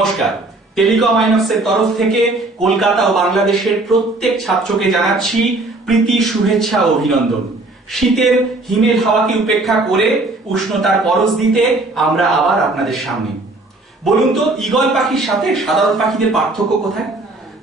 নমস্কার। টেলিকম আইনক্সের তরফ থেকে কলকাতা ও বাংলাদেশের প্রত্যেক ছাত্রকে জানাচ্ছি প্রীতি, শুভেচ্ছা ও অভিনন্দন। শীতের হিমেল হাওয়াকে উপেক্ষা করে উষ্ণতার পরশ দিতে আমরা আবার আপনাদের সামনে। বলুন তো, ঈগল পাখির সাথে সাধারণ পাখিদের পার্থক্য কোথায়?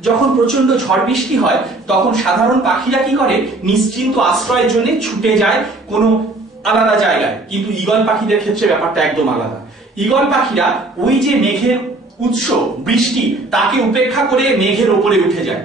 যখন প্রচণ্ড ঝড় বৃষ্টি হয়, তখন সাধারণ পাখিরা কি করে? নিশ্চিন্ত আশ্রয়ের জন্য ছুটে যায় কোনো আলাদা জায়গায়। কিন্তু ঈগল পাখিদের ক্ষেত্রে ব্যাপারটা একদম আলাদা। ঈগল পাখিরা ওই যে মেঘের উৎস, বৃষ্টি, তাকে উপেক্ষা করে মেঘের ওপরে উঠে যায়।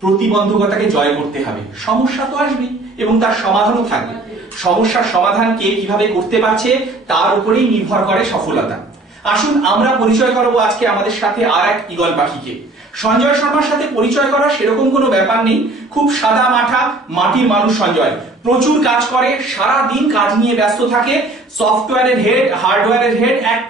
প্রতিবন্ধকতাকে জয় করতে হবে। সমস্যা তো আসবে এবং তার সমাধানও থাকবে। সমস্যার সমাধান কে কীভাবে করতে পারছে, তার উপরেই নির্ভর করে সফলতা। আসুন আমরা পরিচয় করব আজকে আমাদের সাথে আর এক ইগল পাখিকে। সঞ্জয় শর্মার সাথে পরিচয় করা সেরকম কোনো ব্যাপার নেই। খুব সাদা মাঠা, মাটির মানুষ সঞ্জয়। প্রচুর কাজ করে সারা দিন কাজ নিয়ে ব্যস্ত থাকে। সফটওয়্যারের হেড হার্ডওয়্যারের হেড এক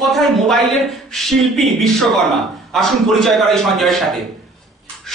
কথায় মোবাইলের শিল্পী বিশ্বকর্মা। আসুন পরিচয় করাই সঞ্জয়ের সাথে।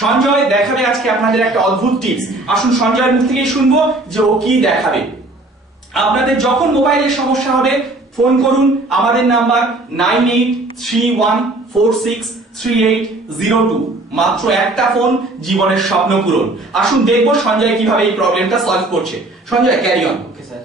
সঞ্জয় দেখাবে আজকে আপনাদের একটা অদ্ভুত টিপস আসুন সঞ্জয়ের মুখ থেকেই শুনব যে ও কি দেখাবে। আপনাদের যখন মোবাইলের সমস্যা হবে, ফোন করুন। আমাদের number nine eight three one four six three eight zero two মাত্র একটা ফোন, জীবনের স্বপ্ন পূরণ। আসুন দেখব সঞ্জয় কীভাবে এই প্রবলেমটা সলভ করছে। Sanjay carry on okay sir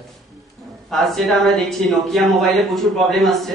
first যেটা আমরা দেখছি নোকিয়া মোবাইলে প্রচুর প্রবলেম আসছে।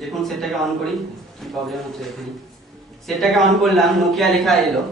দেখুন সেটটাকে অন করি। কি প্রবলেম হচ্ছে এখানে? সেটটাকে অন করলাম নোকিয়া লেখা এলো।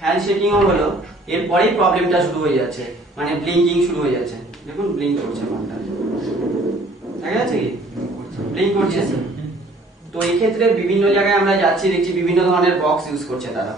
হ্যান্ড শেকিংও হলো। এরপরেই প্রবলেমটা শুরু হয়ে যাচ্ছে। মানে ব্লিঙ্কিং শুরু হয়ে যাচ্ছে। দেখুন ব্লিঙ্ক করছে ফোনটা দেখা যাচ্ছে কি? ব্লিঙ্ক করছে। তো এই ক্ষেত্রে বিভিন্ন জায়গায় আমরা যাচ্ছি দেখছি বিভিন্ন ধরনের বক্স ইউজ করছে তারা।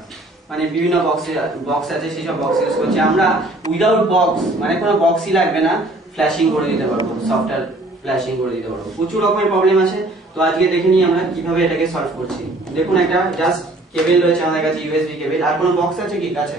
মানে বিভিন্ন বক্সে বক্স আছে সেই সব বক্স ইউজ করছে। আমরা উইদাউট বক্স মানে কোনো বক্সই লাগবে না ফ্ল্যাশিং করে দিতে পারব সফটওয়্যার ফ্ল্যাশিং করে দিতে পারব। প্রচুর রকমের প্রবলেম আছে। তো আজকে দেখে নিই আমরা কীভাবে এটাকে সলভ করছি। দেখুন একটা জাস্ট কেবেল রয়েছে আমাদের কাছে ইউএসবি কেবেল আর কোনো বক্স আছে কি? কাছে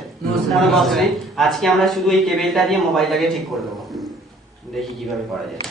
কোনো বক্স নেই। আজকে আমরা শুধু এই কেবেলটা দিয়ে মোবাইলটাকে ঠিক করে দেবো। দেখি কীভাবে করা যায়।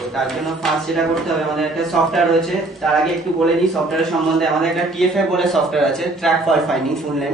তো তার জন্য ফার্স্ট যেটা করতে হবে, আমাদের একটা সফটওয়্যার রয়েছে। তার আগে একটু বলে নিই সফটওয়্যারের সম্বন্ধে আমাদের একটা টিএফএ বলে সফটওয়্যার আছে ট্র্যাক ফল্ট ফাইন্ডিং শুনলেন?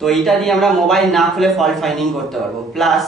তো এইটা দিয়ে আমরা মোবাইল না খুলে ফল্ট ফাইন্ডিং করতে পারব। প্লাস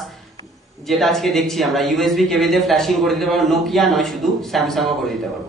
যেটা আজকে দেখছি আমরা ইউএসবি কেবল দিয়ে ফ্ল্যাশিং করে দিতে পারব নোকিয়া নয় শুধু স্যামসাংও করে দিতে পারব।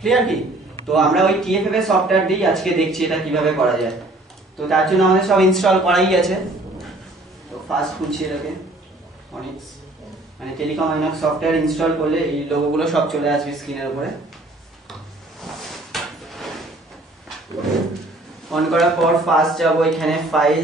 ক্লিয়ার কি? তো আমরা ওই টিএফএফ এর সফটওয়্যার দিয়ে আজকে দেখছি এটা কীভাবে করা যায়। তো তার জন্য আমাদের সব ইনস্টল করাই আছে তো ফার্স্ট খুলছি এটাকে অনেক মানে টেলিকম আইনক্স সফটওয়্যার ইনস্টল করলে এই লোগোগুলো সব চলে আসবে স্ক্রিনের উপরে। অন করার পর ফার্স্ট যাব এখানে ফাইল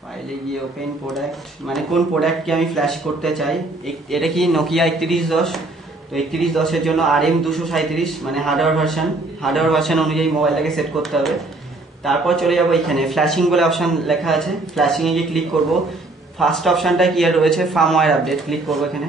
ফাইলে গিয়ে ওপেন প্রোডাক্ট মানে কোন প্রোডাক্টকে আমি ফ্ল্যাশ করতে চাই? এটা কি নোকিয়া একত্রিশ দশ? তো একত্রিশ দশের জন্য আর এম দুশো সাঁত্রিশ মানে হার্ডওয়্যার ভার্সন হার্ডওয়্যার ভার্সন অনুযায়ী মোবাইলটাকে সেট করতে হবে। তারপর চলে যাব এখানে। ফ্ল্যাশিং বলে অপশন লেখা আছে। ফ্ল্যাশিং এ গিয়ে ক্লিক করব। ফার্স্ট অপশনটা কি রয়েছে? ফার্মওয়্যার আপডেট ক্লিক করব এখানে।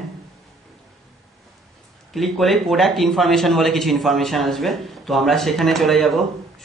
ক্লিক করলেই প্রোডাক্ট ইনফরমেশন বলে কিছু ইনফরমেশন আসবে। তো আমরা সেখানে চলে যাব।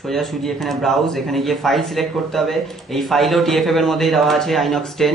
সোজাসুজি এখানে ব্রাউজ এখানে গিয়ে ফাইল সিলেক্ট করতে হবে। এই ফাইলও টিএফএফ এর মধ্যেই দেওয়া আছে আইনক্স টেন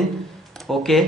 ওকে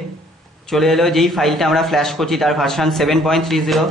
চলে এলো, যেই ফাইলটা আমরা ফ্ল্যাশ করছি তার version seven point three zero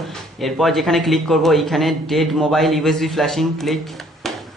এরপর যেখানে ক্লিক করব, এইখানে dead mobile USB flashing click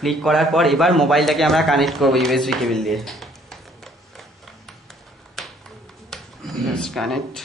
click করার পর এবার মোবাইলটাকে আমরা কানেক্ট করব ইউএসবি কেবিল দিয়ে। কানেক্ট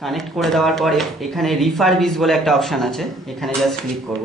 কানেক্ট করে দেওয়ার পরে এখানে রিফার বিস বলে একটা অপশান আছে, এখানে জাস্ট ক্লিক করব।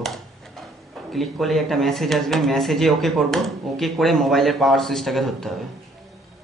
ক্লিক করলে একটা মেসেজ আসবে মেসেজে ওকে করব। ওকে করে মোবাইলের পাওয়ার সুইচটাকে ধরতে হবে।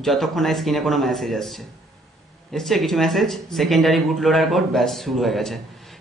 যতক্ষণ না স্ক্রিনে কোনো মেসেজ আসছে। এসছে কিছু message secondary boot loader code ব্যাস, শুরু হয়ে গেছে।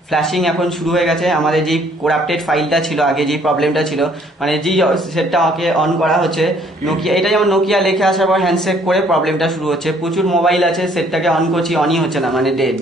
ফ্ল্যাশিং এখন শুরু হয়ে গেছে। আমাদের যেই করাপ্টেড ফাইলটা ছিল, আগে যেই প্রবলেমটা ছিল মানে যেই সেটটা ওকে অন করা হচ্ছে নোকিয়া এটা যেমন নোকিয়া লেখে আসার পর হ্যান্ডসেক করে প্রবলেমটা শুরু হচ্ছে। প্রচুর মোবাইল আছে সেটটাকে অন করছি অনই হচ্ছে না মানে ডেড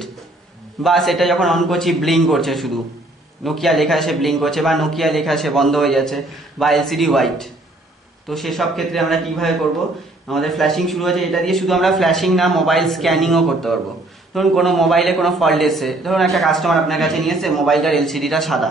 বা সেটা যখন অন করছি ব্লিং করছে শুধু। নোকিয়া লেখা এসে ব্লিং করছে, বা নোকিয়া লেখা এসে বন্ধ হয়ে যাচ্ছে, বা এলসিডি হোয়াইট তো সেসব ক্ষেত্রে আমরা কীভাবে করব? আমাদের ফ্ল্যাশিং শুরু হয়েছে, এটা দিয়ে শুধু আমরা ফ্ল্যাশিং না মোবাইল স্ক্যানিংও করতে পারব। ধরুন কোনো মোবাইলে কোনো ফল্ট এসে ধরুন একটা কাস্টমার আপনার কাছে নিয়ে এসছে মোবাইলটার এলসিডিটা সাদা।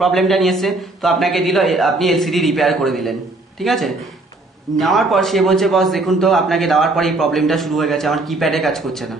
প্রবলেমটা নিয়ে এসছে, তো আপনাকে দিল আপনি এলসিডি রিপেয়ার করে দিলেন, ঠিক আছে? নেওয়ার পর সে বলছে বস দেখুন তো, আপনাকে দেওয়ার পর এই প্রবলেমটা শুরু হয়ে গেছে, আমার কিপ্যাডে কাজ করছে না।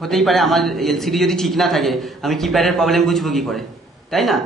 হতেই পারে আমার এলসিডি যদি ঠিক না থাকে, আমি কিপ্যাডের প্রবলেম বুঝব কি করে, তাই না?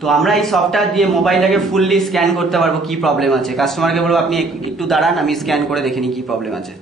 তো আমরা এই সফটওয়্যার দিয়ে মোবাইলটাকে ফুললি স্ক্যান করতে পারব, কি প্রবলেম আছে? কাস্টমারকে বলব, আপনি একটু দাঁড়ান, আমি স্ক্যান করে দেখে নিই কি প্রবলেম আছে।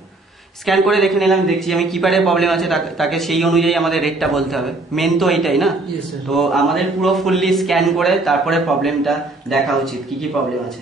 স্ক্যান করে দেখে নিলাম দেখছি আমি কিপ্যাডের প্রবলেম আছে তাকে- সেই অনুযায়ী আমাদের রেটটা বলতে হবে। মেন তো এইটাই না? তো আমাদের পুরো ফুললি স্ক্যান করে তারপরে প্রবলেমটা দেখা উচিত কি কি প্রবলেম আছে।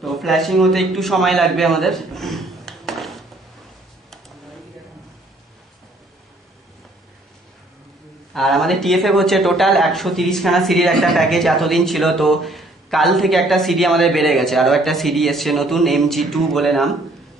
তো ফ্ল্যাশিং হতে একটু সময় লাগবে আমাদের। আর আমাদের টিএফএফ হচ্ছে টোটাল একশো তিরিশ খানা সিডির একটা প্যাকেজ এতদিন ছিল তো কাল থেকে একটা সিডি আমাদের বেড়ে গেছে। আরও একটা সিডি এসছে নতুন এমজি টু বলে নাম।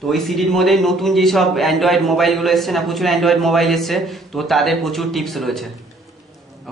তো ওই সিডির মধ্যে নতুন যেসব অ্যান্ড্রয়েড মোবাইলগুলো এসছে না, প্রচুর অ্যান্ড্রয়েড মোবাইল এসছে, তো তাদের প্রচুর টিপস রয়েছে।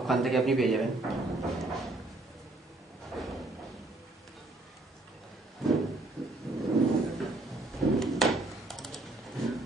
ওখান থেকে আপনি পেয়ে যাবেন।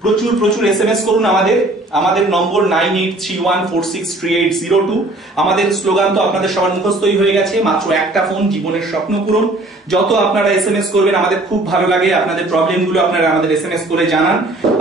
প্রচুর প্রচুর এম এস করুন আমাদের। আমাদের number nine eight three one four six three eight zero two. আমাদের স্লোগান তো আপনাদের সবার মুখস্থই হয়ে গেছে, মাত্র একটা ফোন, জীবনের স্বপ্ন পূরণ। যত আপনারা এস এম এস করবেন, আমাদের খুব ভালো লাগে, আপনাদের প্রবলেমগুলো আপনারা আমাদের এস এম এস করে জানান।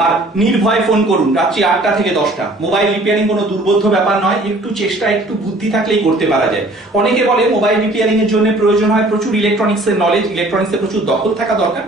আর নির্ভয় ফোন করুন, রাত্রি আটটা থেকে দশটা। মোবাইল রিপেয়ারিং কোনো দুর্বোধ্য ব্যাপার নয়, একটু চেষ্টা, একটু বুদ্ধি থাকলেই করতে পারা যায়। অনেকে বলে মোবাইল রিপেয়ারিং এর জন্য প্রয়োজন হয়, প্রচুর ইলেকট্রনিক্স এর নলেজ ইলেকট্রনিক্স প্রচুর দখল থাকা দরকার।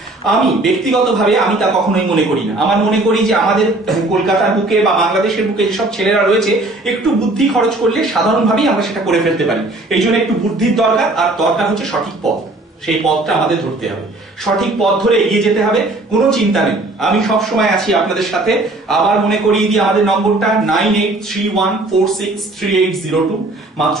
আমি ব্যক্তিগতভাবে, আমি তা কখনোই মনে করি না। আমার মনে করি যে আমাদের কলকাতার বুকে বা বাংলাদেশের বুকে যেসব ছেলেরা রয়েছে, একটু বুদ্ধি খরচ করলে সাধারণভাবেই আমরা সেটা করে ফেলতে পারি। এই জন্য একটু বুদ্ধির দরকার, আর দরকার হচ্ছে সঠিক পথ। সেই পথটা আমাদের ধরতে হবে। সঠিক পথ ধরে এগিয়ে যেতে হবে, কোনো চিন্তা নেই। আমি সব সময় আছি আপনাদের সাথে। আবার মনে করিয়ে দিই, আমাদের নম্বরটা nine eight three one four six three eight zero two. মাত্র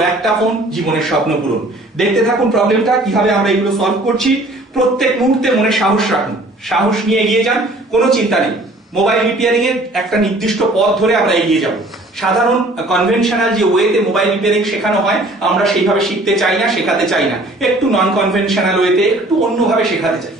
একটা ফোন, জীবনের স্বপ্ন পূরণ। দেখতে থাকুন প্রবলেমটা, কীভাবে আমরা এগুলো সলভ করছি। প্রত্যেক মুহূর্তে মনে সাহস রাখুন। সাহস নিয়ে এগিয়ে যান, কোনো চিন্তা নেই। মোবাইল রিপেয়ারিং এর একটা নির্দিষ্ট পথ ধরে আমরা এগিয়ে যাব। সাধারণ কনভেনশনাল যে ওয়েতে মোবাইল রিপেয়ারিং শেখানো হয়, আমরা সেইভাবে শিখতে চাই না, শেখাতে চাই না। একটু নন কনভেনশনাল ওয়েতে একটু অন্যভাবে শেখাতে চাই।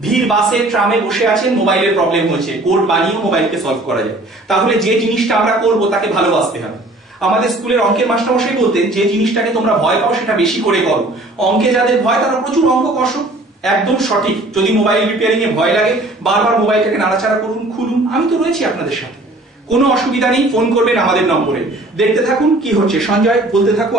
ভিড় বাসে, ট্রামে বসে আছেন মোবাইলের প্রবলেম হয়েছে। কোড বানিয়েও মোবাইলকে সলভ করা যায়। তাহলে যে জিনিসটা আমরা করব, তাকে ভালোবাসতে হবে। আমাদের স্কুলের অঙ্কের মাস্টারমশাই বলতেন, যে জিনিসটাকে তোমরা ভয় পাও, সেটা বেশি করে করো। অঙ্কে যাদের ভয়, তারা প্রচুর অঙ্ক কষো একদম সঠিক। যদি মোবাইল রিপেয়ারিং এ ভয় লাগে বারবার মোবাইলটাকে নাড়াচাড়া করুন খুলুন। আমি তো রয়েছি আপনাদের সাথে। কোনো অসুবিধা নেই ফোন করবেন আমাদের নম্বরে। দেখতে থাকুন কি হচ্ছে। সঞ্জয় বলতে থাকো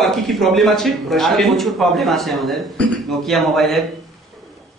আর কি কি প্রবলেম আছে? আর প্রচুর প্রবলেম আছে আমাদের নোকিয়া মোবাইলে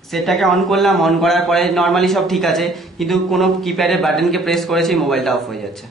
সেটাকে অন করলাম অন করার পরে নর্মালি সব ঠিক আছে। কিন্তু কোনো কিপ্যাডের বাটনকে প্রেস করেছি মোবাইলটা অফ হয়ে যাচ্ছে।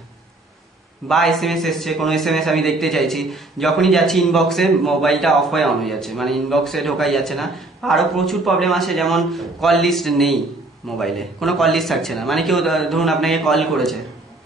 বা এস এম এস এসছে কোনো এস এম এস আমি দেখতে চাইছি। যখনই যাচ্ছি ইনবক্সে মোবাইলটা অফ হয়ে অন হয়ে যাচ্ছে। মানে ইনবক্সে ঢোকাই যাচ্ছে না। আরও প্রচুর প্রবলেম আছে যেমন কল লিস্ট নেই মোবাইলে কোনো কল লিস্ট থাকছে না। মানে কেউ ধরুন আপনাকে কল করেছে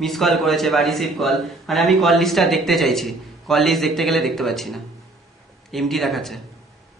মিস কল করেছে বা রিসিভ কল মানে আমি কল লিস্টটা দেখতে চাইছি। কল লিস্ট দেখতে গেলে দেখতে পাচ্ছি না। এমটি দেখাচ্ছে।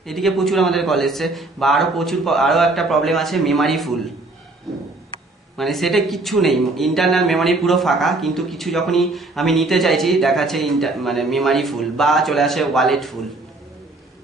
এদিকে প্রচুর আমাদের কল এসছে বা আরও প্রচুর প- আরও একটা প্রবলেম আছে মেমারি ফুল মানে সেটা কিচ্ছু নেই। ইন্টারনাল মেমোরি পুরো ফাঁকা, কিন্তু কিছু যখনই আমি নিতে চাইছি, দেখাচ্ছে inter- মানে মেমারি ফুল বা চলে আসে ওয়ালেট ফুল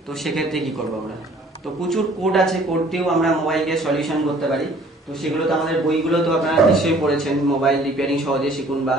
তো সেক্ষেত্রে কি করব আমরা? তো প্রচুর কোড আছে কোডটিও আমরা মোবাইলকে সলিউশন করতে পারি। তো সেগুলো তো আমাদের বইগুলো তো আপনারা নিশ্চয়ই পড়েছেন মোবাইল রিপেয়ারিং সহজে শিখুন বা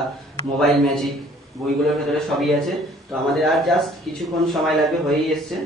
মোবাইল ম্যাজিক বইগুলোর ভেতরে সবই আছে। তো আমাদের আর জাস্ট কিছুক্ষণ সময় লাগবে, হয়েই এসছে।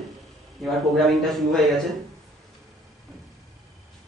এবার প্রোগ্রামিংটা শুরু হয়ে গেছে।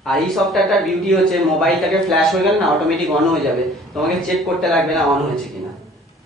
আর এই সফটওয়্যারটার বিউটি হচ্ছে মোবাইলটাকে ফ্ল্যাশ হয়ে গেলে না অটোমেটিক অন হয়ে যাবে। তোমাকে চেক করতে লাগবে না অন হয়েছে কিনা।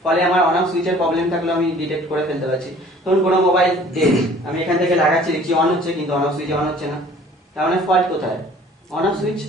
ফলে আমার অন অফ সুইচের প্রবলেম থাকলে আমি ডিটেক্ট করে ফেলতে পারছি। ধরুন কোনো মোবাইল ডেড আমি এখান থেকে লাগাচ্ছি, দেখছি অন হচ্ছে কিন্তু অন অফ সুইচ অন হচ্ছে না। তার মানে ফল্ট কোথায়? On off switch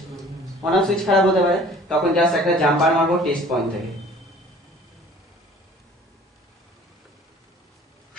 on off switch খারাপ হতে পারে। তখন জাস্ট একটা জাম্পার মারবো টেস্ট পয়েন্ট থেকে।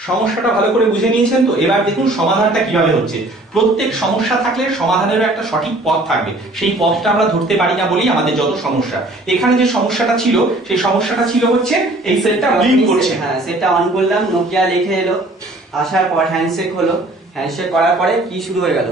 সমস্যাটা ভালো করে বুঝে নিয়েছেন তো? এবার দেখুন সমাধানটা কীভাবে হচ্ছে। প্রত্যেক সমস্যা থাকলে সমাধানেরও একটা সঠিক পথ থাকবে। সেই পথটা আমরা ধরতে পারি না বলেই আমাদের যত সমস্যা। এখানে যে সমস্যাটা ছিল সেই সমস্যাটা ছিল হচ্ছে এই সেটটা অন করছে। হ্যাঁ সেটটা অন করলাম নোকিয়া লিখে এলো। আসার পর হ্যান্ডশেক হলো। হ্যান্ডশেক করার পরে কি শুরু হয়ে গেল?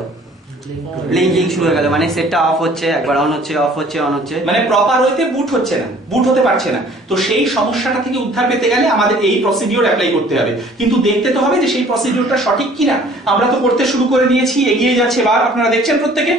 ব্লিঙ্কিং শুরু হয়ে গেল মানে সেটটা অফ হচ্ছে, একবার অন হচ্ছে অফ হচ্ছে অন হচ্ছে। মানে প্রপার ওয়েতে বুট হচ্ছে না বুট হতে পারছে না। তো সেই সমস্যাটা থেকে উদ্ধার পেতে গেলে আমাদের এই প্রসিডিওর অ্যাপ্লাই করতে হবে। কিন্তু দেখতে তো হবে যে সেই প্রসিডিওরটা সঠিক কিনা। আমরা তো করতে শুরু করে দিয়েছি, এগিয়ে যাচ্ছে বার আপনারা দেখছেন প্রত্যেকে?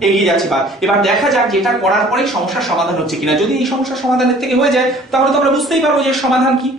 এগিয়ে যাচ্ছে বার এবার দেখা যাক যেটা করার পরে সমস্যার সমাধান হচ্ছে কিনা। যদি এই সমস্যার সমাধানের থেকে হয়ে যায়, তাহলে তো আমরা বুঝতেই পারব যে সমাধান কি।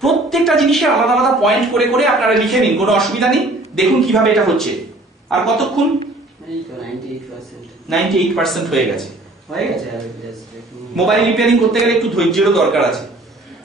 প্রত্যেকটা জিনিসের আলাদা আলাদা পয়েন্ট করে করে আপনারা লিখে নিন, কোনো অসুবিধা নেই। দেখুন কীভাবে এটা হচ্ছে। আর কতক্ষণ? এই তো 98% নাইনটি এইট পার্সেন্ট হয়ে গেছে। হয়ে গেছে মোবাইল রিপেয়ারিং করতে গেলে একটু ধৈর্যেরও দরকার আছে।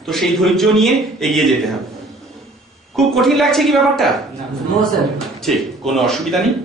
তো সেই ধৈর্য নিয়ে এগিয়ে যেতে হবে। খুব কঠিন লাগছে কি ব্যাপারটা? নো স্যার ঠিক কোনো অসুবিধা নেই?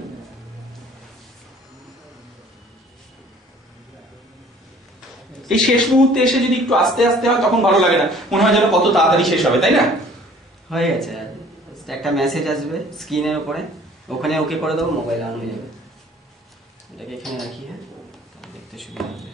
এই শেষ মুহূর্তে এসে যদি একটু আস্তে আস্তে হয় তখন ভালো লাগে না। মনে হয় যেন কত তাড়াতাড়ি শেষ হবে তাই না? হয়ে গেছে। একটা মেসেজ আসবে স্ক্রিনের উপরে। ওখানে ওকে করে দেবো মোবাইল অন হয়ে যাবে এটাকে এখানে রাখি হ্যাঁ দেখতে সুবিধা হবে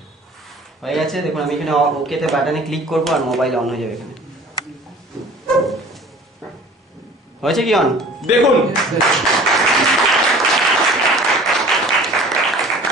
হয়ে গেছে দেখুন আমি এখানে ওকেতে বাটনে ক্লিক করব আর মোবাইল অন হয়ে যাবে এখানে হয়েছে কি অন দেখুন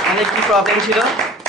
মানে কি প্রবলেম ছিল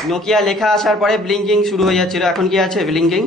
নোকিয়া লেখা আসার পরে ব্লিঙ্কিং শুরু হয়ে যাচ্ছিল এখন কি আছে ব্লিঙ্কিং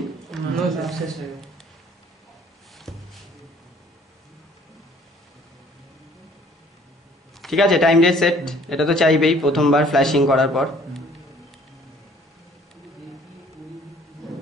ঠিক আছে টাইম ডে সেট এটা তো চাইবেই প্রথমবার ফ্ল্যাশিং করার পর।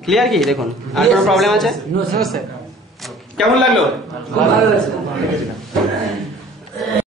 ক্লিয়ার কি? দেখুন আর কোনো প্রবলেম আছে? কেমন লাগল?